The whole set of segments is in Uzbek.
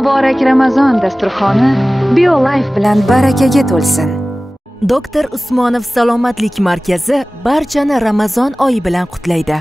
muborak ramazon dasturxoni biolife bilan barakaga to'lsin doktor usmonov salomatlik markazi barchani ramazon oyi bilan qutlaydi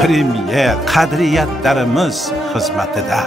premyer qadriyatlarimiz xizmatida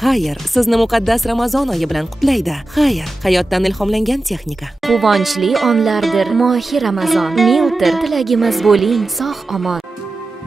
Xayr, sizni muqaddas Ramazon oyi bilan qutlaydi. Xayr, hayotdan ilhomlangan texnika. Quvonchli onlardir mohi Ramazon. Milter tilagimiz bo'ling sog' omon.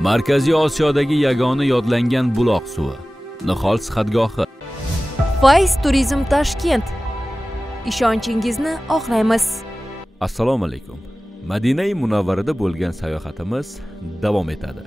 Markaziy Osiyodagi yagona yodlangan buloq suvi. Nihol sihatgohi. Fayz turizm Toshkent. Ishonchingizni oqlaymiz. Assalomu alaykum. Madinai Munavvarada bo'lgan sayohatimiz davom etadi.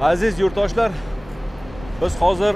Aziz yurtdoshlar, biz hozir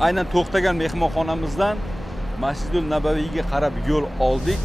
aynan to'xtagan mehmonxonamizdan masjidul nabaviyga qarab yo'l oldik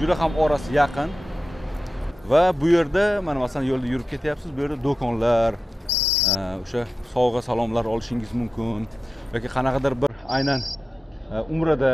juda ham orasi yaqin va bu yerda mana masalan yo'lda yurib ketyapsiz bu yerda do'konlar e, o'sha sovg'a salomlar olishingiz mumkin yoki qanaqadir bir aynan e, umrada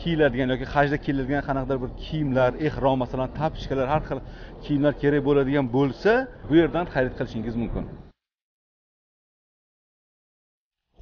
kiyiladigan yoki hajda kiyiladigan qanaqadir bir kiyimlar ehrom masalan tapichkalar har xil kiyimlar kerak bo'ladigan bo'lsa bu yerdan xarid qilishingiz mumkin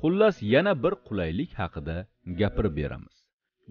Xullas yana bir qulaylik haqida gapirib beramiz.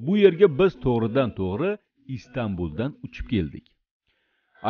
Bu yerga biz to'g'ridan to'g'ri Istanbuldan uchib keldik.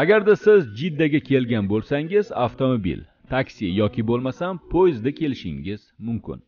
Agarda siz Jiddaga kelgan bo'lsangiz, avtomobil, taksi yoki bo'lmasam poyezdda kelishingiz mumkin.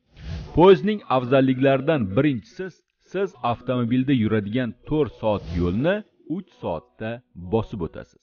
Poyezdning afzalliklaridan birinchisi siz avtomobilda yuradigan 4 soat yo'lni 3 soatda bosib o'tasiz.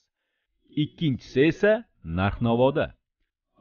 Ikkinchisi esa narx-navoda.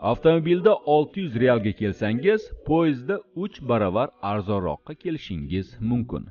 avtomobilda 600 realga kelsangiz poyezdda 3 barobar arzonroqqa kelishingiz mumkin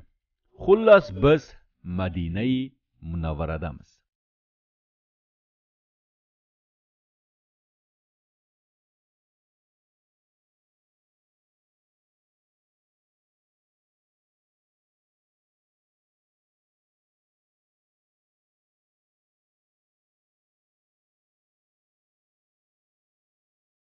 xullas biz madinai munavvaradamiz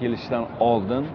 kelishdan oldin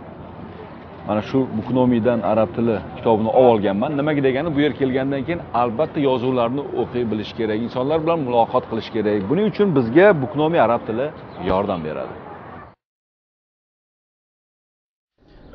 mana shu buknomiydan arab tili kitobini olib olganman. Nimaga degani bu yer kelgandan keyin albatta yozuvlarni o'qiy bilish kerak insonlar bilan muloqot qilish kerak. Buning uchun bizga buknomiy arab tili yordam beradi.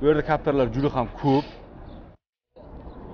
Bu yerda kaptarlar juda ham ko'p.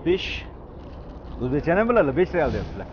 Besh. O'zbekchani ham biladilar besh real deyaptilar.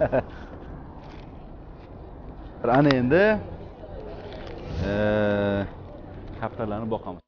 Ana endi eh, kaptarlarni boqamiz.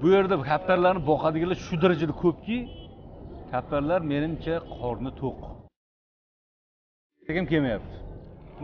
Bu yerda kaptarlarni boqadiganlar shu darajada ko'pki kaptarlar menimcha qorni to'q. Kim kelmayapti?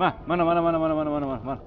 Ma mana mana mana mana mana mana mana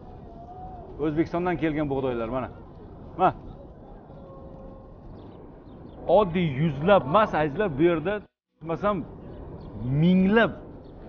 o'zbekistondan kelgan bug'doylar mana. Ma. Oddiy yuzlab emas azizlar bu yerda desam minglab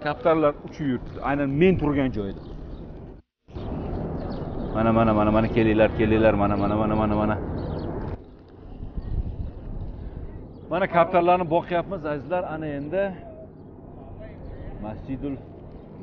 kaptarlar uchib yuribdi. Aynan men turgan joyda. Mana mana mana mana kelinglar kelinglar. Mana mana mana mana mana. Mana kaptarlarni boqyapmiz azizlar. Ana endi masjidul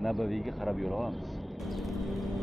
nabaviyga qarab yo'l olamiz.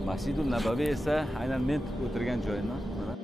Masjidul nabaviy esa aynan men o'tirgan joyim mana.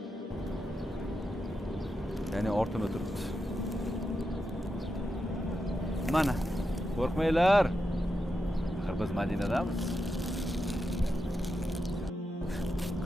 Ya'ni ortimda turibdi. Mana qo'rqmanglar. Axir biz madinadamiz.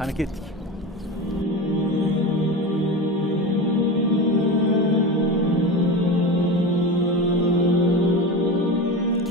Qani ketdik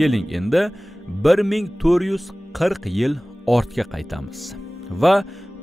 keling endi 1440 yil ortga qaytamiz. Va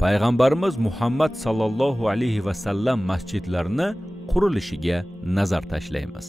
payg'ambarimiz muhammad sallallohu alayhi vasallam masjidlarini qurilishiga nazar tashlaymiz.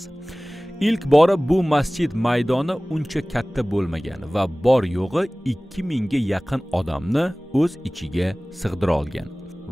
Ilk bora bu masjid maydoni uncha katta bo'lmagan va bor yo'g'i 2000 ga yaqin odamni o'z ichiga sig'dira olgan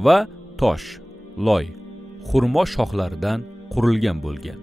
va tosh loy xurmo shoxlaridan qurilgan bo'lgan.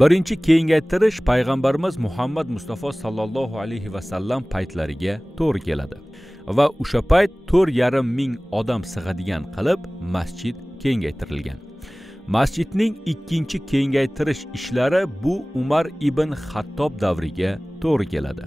Birinchi kengaytirish payg'ambarimiz muhammad mustafa sallallohu alayhi vasallam paytlariga to'g'ri keladi va o'sha payt to'rt yarim ming odam sig'adigan qilib masjid kengaytirilgan. Masjidning ikkinchi kengaytirish ishlari bu umar ibn xattob davriga to'g'ri keladi.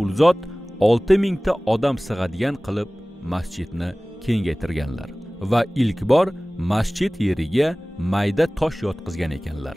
U zot olti mingta odam sig'adigan qilib masjidni kengaytirganlar va ilk bor masjid yeriga mayda tosh yotqizgan ekanlar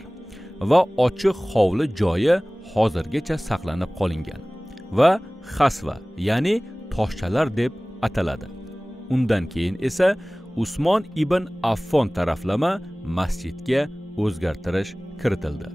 va ochiq hovli joyi hozirgacha saqlanib qolingan va hasva ya'ni toshchalar deb ataladi. Undan keyin esa usmon ibn affon taraflama masjidga o'zgartirish kiritildi.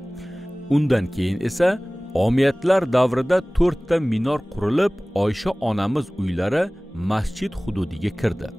Undan keyin esa omiyatlar davrida to'rtta minor qurilib oysha onamiz uylari masjid hududiga kirdi.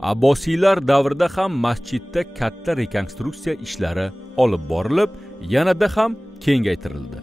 Abbosiylar davrida ham masjidda katta rekonstruksiya ishlari olib borilib yanada ham kengaytirildi.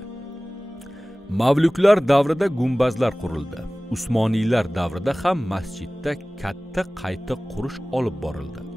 Mavluklar davrida gumbazlar qurildi. Usmoniylar davrida ham masjidda katta qayta qurish olib borildi.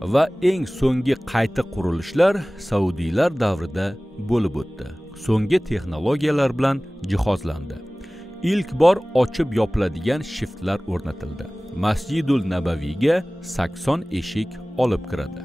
Va eng so'nggi qayta qurilishlar saudiylar davrida bo'lib o'tdi. So'nggi texnologiyalar bilan jihozlandi. Ilk bor ochib yopiladigan shiftlar o'rnatildi. Masjidul nabaviyga sakson eshik olib kiradi.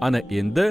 Ana endi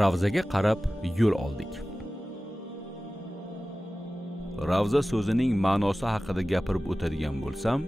ravzaga qarab yo'l oldik. Ravza so'zining ma'nosi haqida gapirib o'tadigan bo'lsam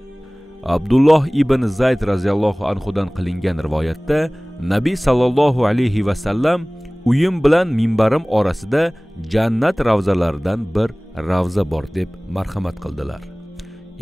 abdulloh ibn zayd roziyallohu anhudan qilingan rivoyatda nabiy sollallohu alayhi vasallam uyim bilan minbarim orasida jannat ravzalaridan bir ravza bor deb marhamat qildilar.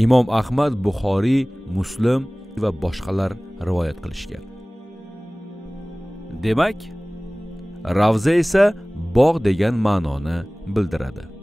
Imom ahmad buxoriy muslim va boshqalar rivoyat qilishgan. Demak ravza esa bog' degan ma'noni bildiradi.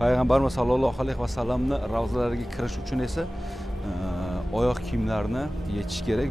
Payg'ambarimiz sallallohu alayhi vasallamni ravzalariga kirish uchun esa e, oyoq kiyimlarni yechish kerak.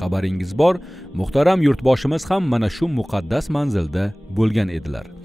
Xabaringiz bor. Muhtaram yurtboshimiz ham mana shu muqaddas manzilda bo'lgan edilar.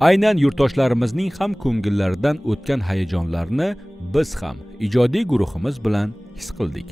Aynan yurtdoshlarimizning ham ko'ngillaridan o'tgan hayajonlarni biz ham ijodiy guruhimiz bilan his qildik.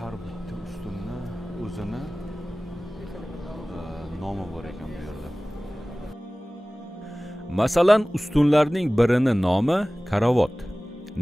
Har bitta ustunni o'zini e, nomi bor ekan bu yerda. Masalan ustunlarning birini nomi karavot.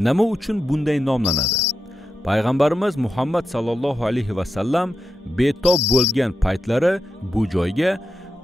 Nima uchun bunday nomlanadi? Payg'ambarimiz muhammad sallallohu alayhi vasallam betob bo'lgan paytlari bu joyga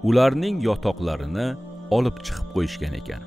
ularning yotoqlarini olib chiqib qo'yishgan ekan.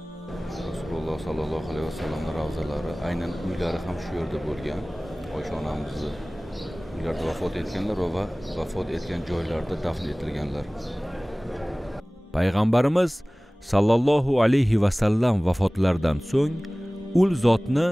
Rasululloh sollallohu alayhi vasallamni ravzalari aynan uylari ham shu yerda bo'lgan. Oysha onamizni uylarida vafot etganlar va vafot etgan joylarida dafn etilganlar. Payg'ambarimiz sallallohu alayhi vasallam vafotlaridan so'ng ul zotni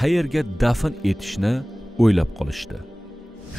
qayerga dafn etishni o'ylab qolishdi.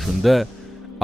Shunda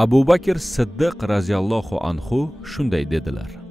abu bakr siddiq roziyallohu anhu shunday dedilar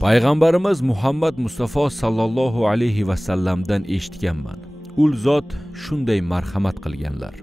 payg'ambarimiz muhammad mustafa sallallohu alayhi vasallamdan eshitganman. Ul zot shunday marhamat qilganlar.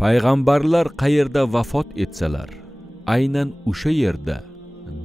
Payg'ambarlar qayerda vafot etsalar aynan o'sha yerda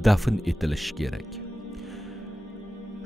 dafn etilishi kerak.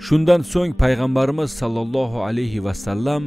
Shundan so'ng payg'ambarimiz sollallohu alayhi vasallam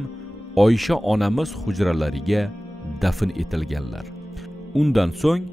oysha onamiz hujralariga dafn etilganlar. Undan so'ng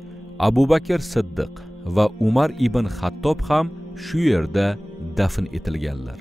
abu bakr siddiq va umar ibn xattob ham shu yerda dafn etilganlar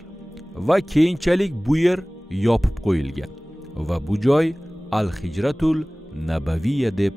va keyinchalik bu yer yopib qo'yilgan va bu joy al hijratul nabaviya deb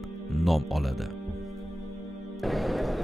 nom oladi.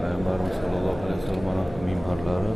Payg'ambarimiz sollallohu alayhi vasallam minbarlari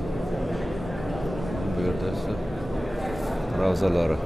bu yerda esa ravzalari.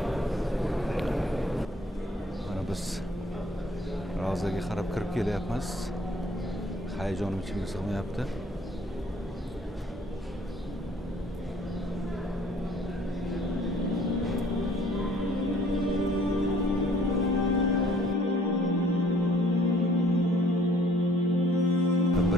Mana biz ravzaga qarab kirib kelyapmiz. Hayajonim ichimga sig'mayapti.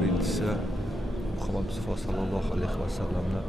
Birinchisi muhammad mustafa sallallohu alayhi vasallamni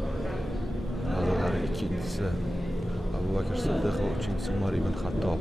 ravzalari ikkinchisi abu bakr siddiq va uchinchisi umar ibn hattob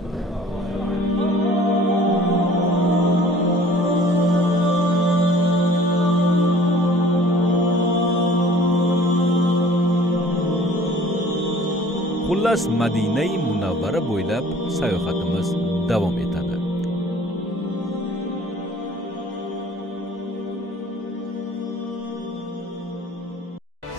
xullas madinai munavvara bo'ylab sayohatimiz davom etadi.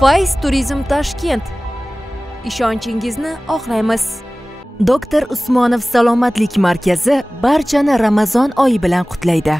Fayz turizm toshkent ishonchingizni oqlaymiz. Doktor usmonov salomatlik markazi barchani ramazon oyi bilan qutlaydi.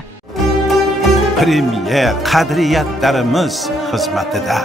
Premyer qadriyatlarimiz xizmatida.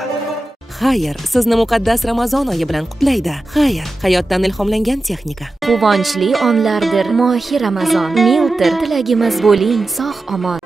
Xayr sizni muqaddas ramazon oyi bilan qutlaydi. Xayr hayotdan ilhomlangan texnika. Quvonchli onlardir. Mohi ramazon. Milter tilagimiz bo'ling sog' omon.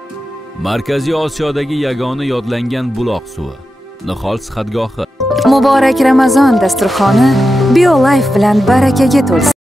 Markaziy osiyodagi yagona yodlangan buloq suvi nihol sihatgohi. Muborak ramazon dasturxoni biolife bilan barakaga to'lsin.